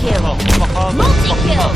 kill. Multi kill.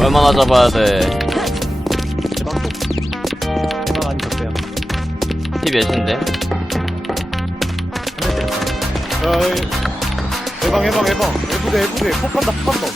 얼마나 잡아야 돼? 몇인데? 해방 해방 해방. 해부대 해부대. 폭한다 폭한다.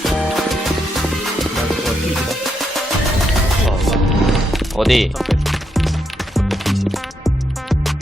어디?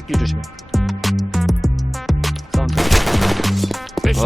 길 조심해. 사운드.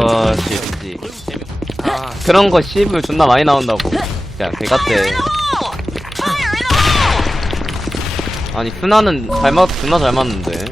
와, 씨, 그런 거 씹을 존나 많이 나온다고. 야, 개 같아. 아니 스나는 잘 맞, 존나 잘 맞는데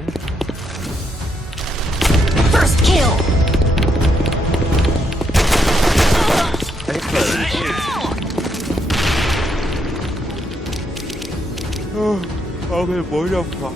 아왜 어, 머리 아파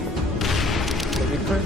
메디컬?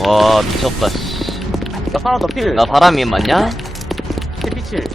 와 미쳤다 씨. 나 하나 더 필. 나 바람이 맞냐? 17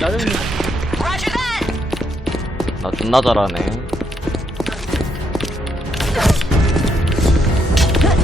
나는. 나 존나 잘하네.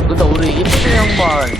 근데 우리 the hole.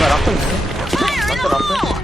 나 the 라프 라프. hole.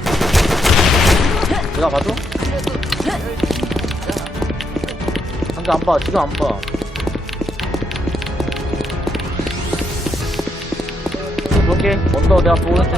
내가 봐줘. 상대 안 봐. 지금 안 봐. 볼게. 언더 내가 보고 있어.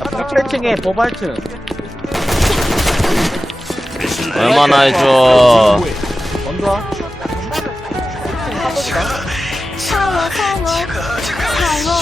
야, 1층에 보발층. 얼마나 해줘. 언더야. 상어 상어 상어.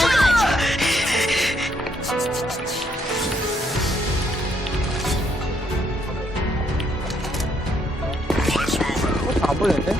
안 보이는데?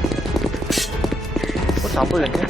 포트 안 보이는데?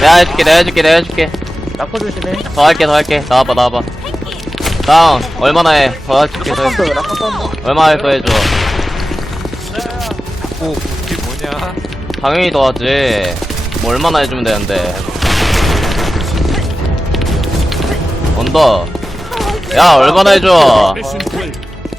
내가 해줄게, 내가 해줄게, 내가 해줄게. 라커 조심해. 더 할게, 더 할게. 나와봐, 나와봐. 다운, 얼마나 해? 더 해줄게, 더 라커 해. 라커 썬더. 얼마 할거 해줘. 오, 이게 뭐냐? 당연히 더 하지. 뭐 얼마나 해주면 되는데. 언더. 야, 얼마나 해줘.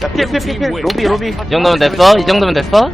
야, 필, 필, 필, 필. 로비, 로비. 이 정도면 됐어? 이 정도면 됐어?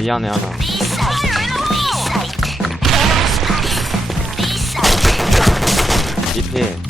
미안해 하나. 이필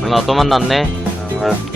누나 또 만났네? out.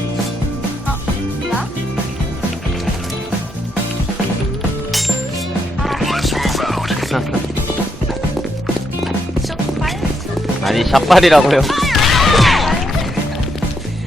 아니 샷발이라고요?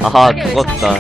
아하 죽었다.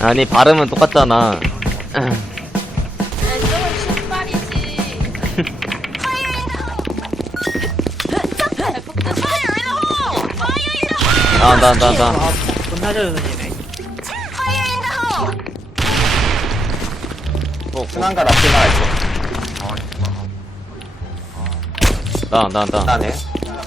아니 발음은 똑같잖아 나온다 나온다 Fire in the hole. 순한가 라프가 있어. 나온다 나온다 나네.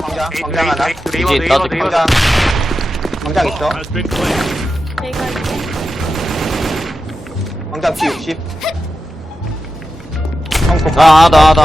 광장, 광장 하나. 이게 나도 광장. 광장 있어. Cleared. 광장 P60. 형코 나나나나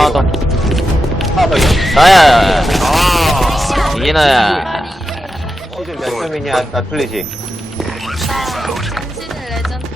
하나 더 있어. 나야 이기나야 야, 소민이야, 나 틀리지? 당신은 레전드.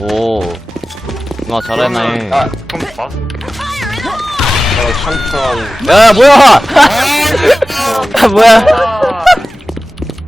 오. 누나 잘했네. 나, 그럼 봐. 너 삼촌. 야, 뭐야! 아, 뭐야!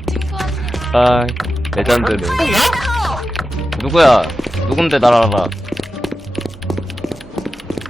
친구합니다. 아, 레전드네. 누구야? 누군데 날아라.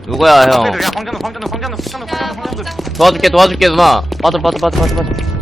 누구야, 형? 야, 황전우, 황전우, 황전우, 황전우, 야, 황전우, 황전우. 깜짝 도와줄게, 도와줄게, 누나. 빠져, 빠져, 빠져, 빠져, 빠져.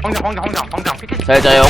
황전, 황전, 황전, 황전. 피켓. 잘 자요.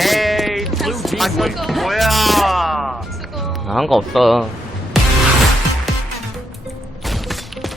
에이. 수고. 뭐야? 수고. 한거 없어.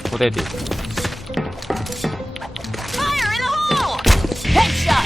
고대디. Fire in the hole! Headshot!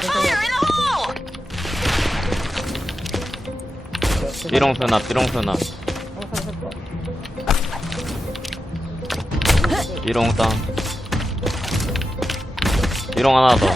Fire in the hole! 비롱스나, 비롱스나. 비롱상. 비롱 하나 더.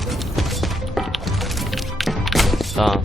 자.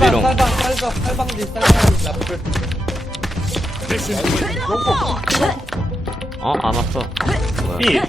비롱. Mission win. 어? 안 왔어. 뭐야.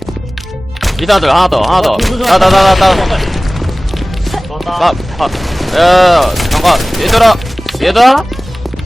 하나 더, 하나 더. 나, 나, 나, 나, 나. 나, 아, 야, 잠깐, 얘들아, 얘들아?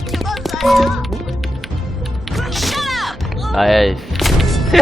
죽었어요! 아이.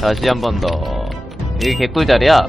다시 한 번 더. 이게 개꿀 자리야.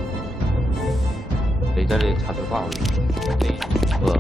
내 자리 자주 가. 네. 뭐야?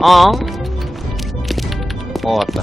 어? 어, 왔다.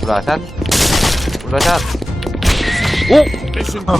블라샷? 블라샷? 오! 너무 쓰나.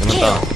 너무 따.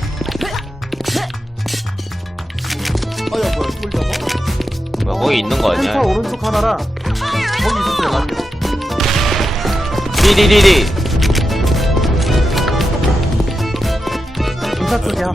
거기 있는 거 센터 아니야? 오른쪽 하나랑 거기 있었어요? 디디디디! 인사 쪽에 하나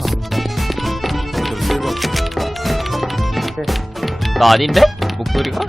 나 아닌데? 목소리가?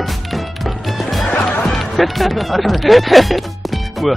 뭐야?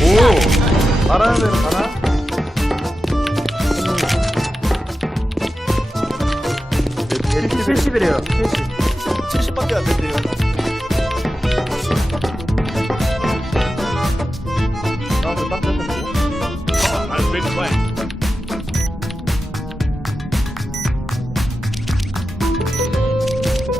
오 말하는 대로 가나? 네, 70이래요 70 70밖에 안 된대요 딱 잡고 been planted.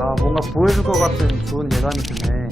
아 뭔가 보여줄 것 같은 좋은 예감이 드네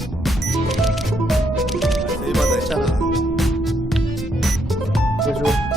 했잖아. 보여줘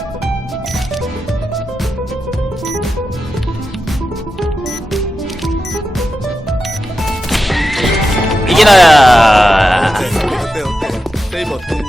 어때 어때? 세이브 어때?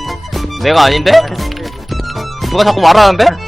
내가 아닌데? 누가 자꾸 말하는데?